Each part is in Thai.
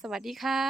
สวัสดีค่ะ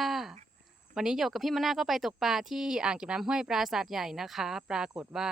วันนี้โยกกับพี่มนาก็ไปตกปลาที่อ่างเก็บน้ำห้วยปราสาทใหญ่นะคะ ปรากฏว่า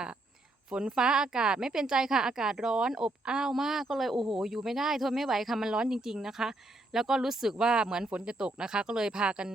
ฝนฟ้าอากาศไม่เป็นใจค่ะ อากาศร้อนอบอ้าวมากก็เลยโอ้โห อยู่ไม่ได้ทนไม่ไหวค่ะมันร้อนจริง ๆนะคะ แล้วก็รู้สึกว่าเหมือนฝนจะตกนะคะ ก็เลยพากัน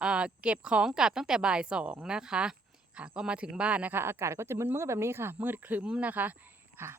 เเก็บของกลับตั้งแต่บ่ายสองนะคะค่ะ ก็มาถึงบ้านนะคะ อากาศก็จะมืดๆแบบนี้ค่ะ มืดครึ้มนะคะค่ะ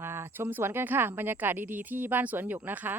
มาชมสวนกันค่ะ บรรยากาศดีๆ ที่บ้านสวนหยกนะคะ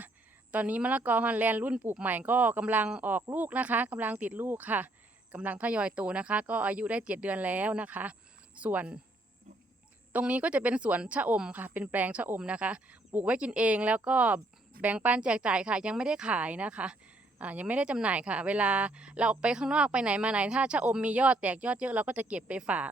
ตอนนี้มะละกอฮอลแลนด์รุ่นปลูกใหม่ก็กำลังออกลูกนะคะกำลังติดลูกค่ะกำลังทยอยโตนะคะ ก็อายุได้เจ็ดเดือนแล้วนะคะ ส่วน ตรงนี้ก็จะเป็นสวนชะอมค่ะ เป็นแปลงชะอมนะคะ ปลูกไว้กินเองแล้วก็แบ่งปันแจกจ่ายค่ะ ยังไม่ได้ขายนะคะอ่ายังไม่ได้จำหน่ายค่ะ เวลาเราออกไปข้างนอกไปไหนมาไหน ถ้าชะอมมียอดแตกยอดเยอะเราก็จะเก็บไปฝาก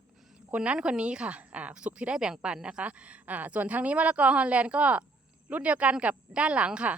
คนนั้นคนนี้ค่ะอ่าสุขที่ได้แบ่งปันนะคะอ่าส่วนทางนี้มะละกอฮอลแลนด์ก็รุ่นเดียวกันกับด้านหลังค่ะ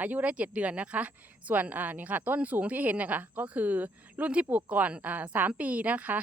อายุได้7เดือนนะคะ ส่วนนี่ค่ะต้นสูงที่เห็นนะคะก็คือรุ่นที่ปลูกก่อนสามปีนะคะ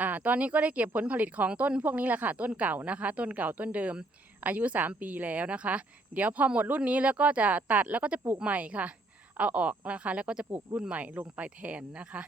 อตอนนี้ก็ได้เก็บผลผลิตของต้นพวกนี้แหละค่ะ ต้นเก่านะคะ ต้นเก่าต้นเดิม อายุ 3 ปีแล้วนะคะ เดี๋ยวพอหมดรุ่นนี้แล้วก็จะตัดแล้วก็จะปลูกใหม่ค่ะเอาออกนะคะ แล้วก็จะปลูกรุ่นใหม่ลงไปแทนนะคะ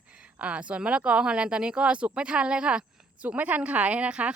ส่วนมะละกอฮอลแลนด์ตอนนี้ก็สุกไม่ทันเลยค่ะ สุกไม่ทันขายนะคะ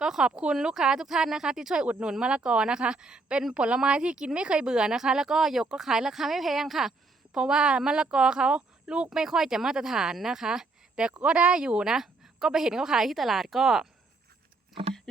ก็ขอบคุณลูกค้าทุกท่านนะคะ ที่ช่วยอุดหนุนมะละกอนะคะ เป็นผลไม้ที่กินไม่เคยเบื่อนะคะ แล้วก็หยกก็ขายราคาไม่แพงค่ะ เพราะว่ามะละกอเขาลูกไม่ค่อยจะมาตรฐานนะคะ แต่ก็ได้อยู่นะ ก็ไปเห็นเขาขายที่ตลาดก็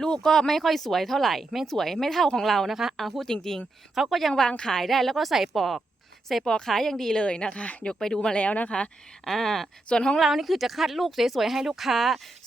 ลูกก็ไม่ค่อยสวยเท่าไหร่ ไม่สวยไม่เท่าของเรานะคะเอาพูดจริง ๆเขาก็ยังวางขายได้แล้วก็ใส่ปอก ใส่ปอกขายอย่างดีเลยนะคะยกไปดูมาแล้วนะคะอ่าส่วนของเรานี่คือจะคัดลูกสวยๆให้ลูกค้า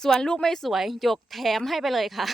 ส่วนลูกไม่สวยยกแถมให้ไปเลยค่ะ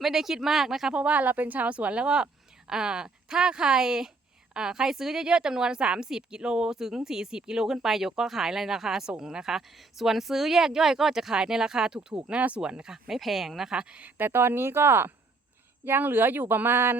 ไม่ได้คิดมากนะคะ เพราะว่าเราเป็นชาวสวนแล้วก็อ่าถ้าใครอ่าใครซื้อเยอะๆจำนวน 30 กิโลถึง 40 กิโลขึ้นไปยกก็ขายในราคาส่งนะคะ ส่วนซื้อแยกย่อยก็จะขายในราคาถูกๆ หน้าสวนนะคะไม่แพงนะคะ แต่ตอนนี้ก็ยังเหลืออยู่ประมาณ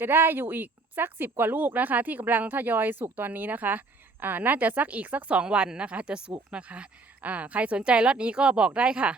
จะได้อยู่อีก สักสิบกว่าลูกนะคะ ที่กำลังทยอยสุกตอนนี้นะคะอ่าน่าจะสักอีกสักสองวันนะคะ จะสุกนะคะอ่าใครสนใจรถนี้ก็บอกได้ค่ะ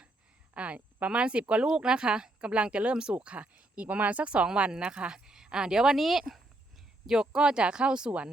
อ่าประมาณสิบกว่าลูกนะคะกำลังจะเริ่มสุกค่ะ อีกประมาณสักสองวันนะคะอ่าเดี๋ยววันนี้หยกก็จะเข้าสวน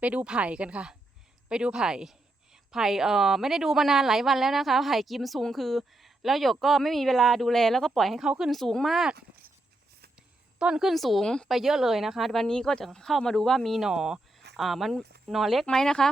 ไปดูไผ่กันค่ะ ไปดูไผ่ไผ่เอ่อไม่ได้ดูมานานหลายวันแล้วนะคะไผ่กิมซุงคือ แล้วหยกก็ไม่มีเวลาดูแลแล้วก็ปล่อยให้เขาขึ้นสูงมาก ต้นขึ้นสูงไปเยอะเลยนะคะ วันนี้ก็จะเข้ามาดูว่ามีหนออ่ามันหนอเล็กไหมนะคะ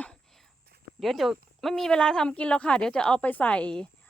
เดี๋ยวจะไม่มีเวลาทำกินแล้วค่ะ เดี๋ยวจะเอาไปใส่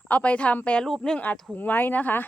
เอาไปทำแปรรูปนึ่งอัดถุงไว้นะคะ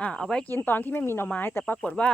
อ่าเอาไว้กินตอนที่ไม่มีหน่อไม้ แต่ปรากฏว่า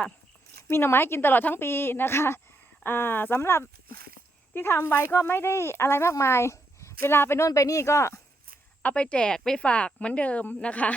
มีหน่อไม้กินตลอดทั้งปีนะคะอ่าสำหรับที่ทำไว้ก็ไม่ได้อะไรมากมาย เวลาไปโน่นไปนี่ก็เอาไปแจกไปฝากเหมือนเดิมนะคะ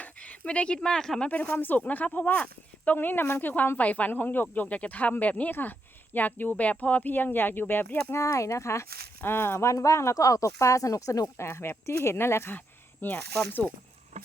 ไม่ได้คิดมากค่ะ มันเป็นความสุขนะคะ เพราะว่า ตรงนี้นะมันคือความใฝ่ฝันของหยกหยกอยากจะทำแบบนี้ค่ะ อยากอยู่แบบพอเพียง อยากอยู่แบบเรียบง่ายนะคะวันว่างเราก็ออกตกปลาสนุกสนุกอะแบบที่เห็นนั่นแหละค่ะ เนี่ยความสุข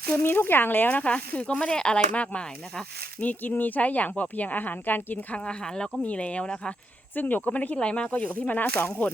คือมีทุกอย่างแล้วนะคะ คือก็ไม่ได้อะไรมากมายนะคะ มีกินมีใช้อย่างพอเพียงอาหารการกินคังอาหารเราก็มีแล้วนะคะ ซึ่งหยกก็ไม่ได้คิดอะไรมากก็อยู่กับพี่มณะสองคน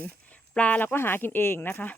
ปลาเราก็หากินเองนะคะ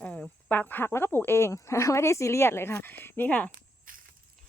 เออปากผักแล้วก็ปลูกเองไม่ได้ซีเรียสเลยค่ะ นี่ค่ะ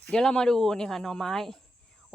เดี๋ยวเรามาดูนี่ค่ะหน่อไม้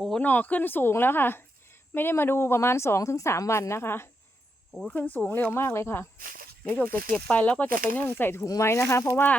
อ้โหหน่อขึ้นสูงแล้วค่ะ ไม่ได้มาดูประมาณสองถึงสามวันนะคะโอ้โหขึ้นสูงเร็วมากเลยค่ะ เดี๋ยวหยกจะเก็บไปแล้วก็จะไปนึ่งใส่ถุงไว้นะคะ เพราะว่า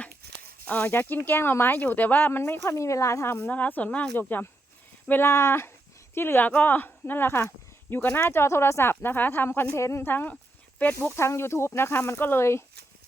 เอออยากกินแกงหน่อไม้อยู่แต่ว่ามันไม่ค่อยมีเวลาทำนะคะ ส่วนมากหยกจะเวลาที่เหลือก็นั่นแหละค่ะ อยู่กับหน้าจอโทรศัพท์นะคะทำคอนเทนต์ทั้ง Facebook ทั้ง YouTube นะคะ มันก็เลย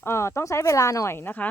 เอ่อต้องใช้เวลาหน่อยนะคะ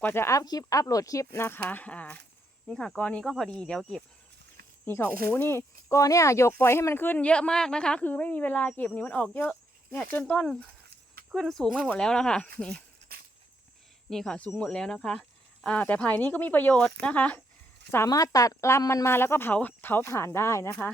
กว่าจะอัพคลิปอัพโหลดคลิปนะคะอ่านี่ค่ะกอนี้ก็พอดีเดี๋ยวเก็บ นี่ค่ะโอ้โหนี่กอเนี่ยหยกปล่อยให้มันขึ้นเยอะมากนะคะ คือไม่มีเวลาเก็บนี่มันออกเยอะ เนี่ยจนต้นขึ้นสูงไปหมดแล้วนะคะนี่ นี่ค่ะสูงหมดแล้วนะคะอ่าแต่ไผ่นี้ก็มีประโยชน์นะคะ สามารถตัดลำมันมาแล้วก็เผาเผาถ่านได้นะคะ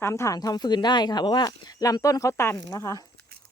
ทำถ่านทำฟืนได้ค่ะ เพราะว่าลำต้นเขาตันนะคะ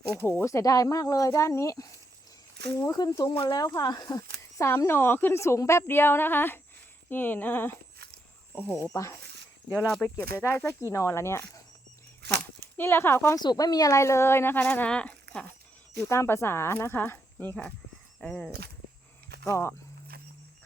โอ้โหเสียดายมากเลยด้านนี้โอ้ขึ้นสูงหมดแล้วค่ะสามหน่อขึ้นสูงแป๊บเดียวนะคะ นี่นะคะโอ้โหปะ เดี๋ยวเราไปเก็บได้สักกี่นอนละเนี่ยค่ะ นี่แหละค่ะความสุขไม่มีอะไรเลยนะคะนะนะค่ะ อยู่ตามภาษานะคะนี่ค่ะเออก็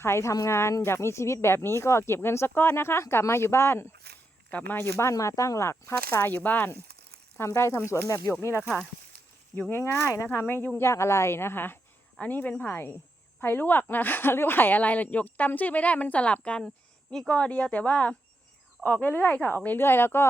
ใครทำงานอยากมีชีวิตแบบนี้ก็เก็บเงินสักก้อนนะคะ กลับมาอยู่บ้าน กลับมาอยู่บ้านมาตั้งหลักพักกายอยู่บ้านทำไร่ทำสวนแบบหยกนี่แหละค่ะ อยู่ง่ายๆนะคะ ไม่ยุ่งยากอะไรนะคะ อันนี้เป็นไผ่ไผ่ลวกนะคะ หรือไผ่อะไรล่ะยกจำชื่อไม่ได้มันสลับกัน มีกอเดียวแต่ว่า ออกเรื่อยๆค่ะ ออกเรื่อยๆ แล้วก็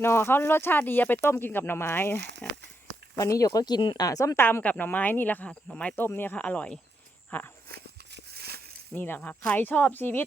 หน่อเขารสชาติดีไปต้มกินกับหน่อไม้ วันนี้หยกก็กินอ่าส้มตำกับหน่อไม้นี่แหละค่ะ หน่อไม้ต้มเนี่ยค่ะ อร่อยค่ะ นี่แหละค่ะ ใครชอบชีวิต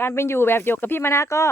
การเป็นอยู่แบบหยกกับพี่มณะก็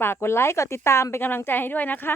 ฝากกดไลค์กดติดตามเป็นกำลังใจให้ด้วยนะคะ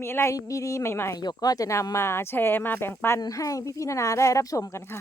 มีอะไรดีๆ ใหม่ๆหยกก็จะนำมาแชร์มาแบ่งปันให้พี่ๆนานาได้รับชมกันค่ะ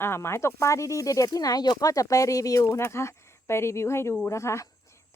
อ่าหมายตกปลาดีๆเด็ดๆที่ไหนหยกก็จะไปรีวิวนะคะ ไปรีวิวให้ดูนะคะ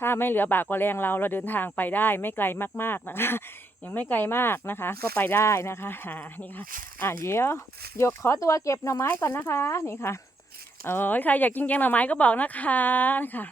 ถ้าไม่เหลือบากกว่าแรงเราเราเดินทางไปได้ ไม่ไกลมากๆนะคะยังไม่ไกลมากนะคะ ก็ไปได้นะคะอ่านี่ค่ะ อ่าเดี๋ยวหยกขอตัวเก็บหน่อไม้ก่อนนะคะ นี่ค่ะเออใครอยากกินแกงหน่อไม้ก็บอกนะคะนะคะ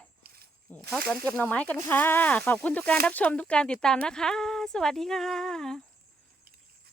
นี่เข้าสวนเก็บหน่อไม้กันค่ะ ขอบคุณทุกการรับชมทุกการติดตามนะคะ สวัสดีค่ะ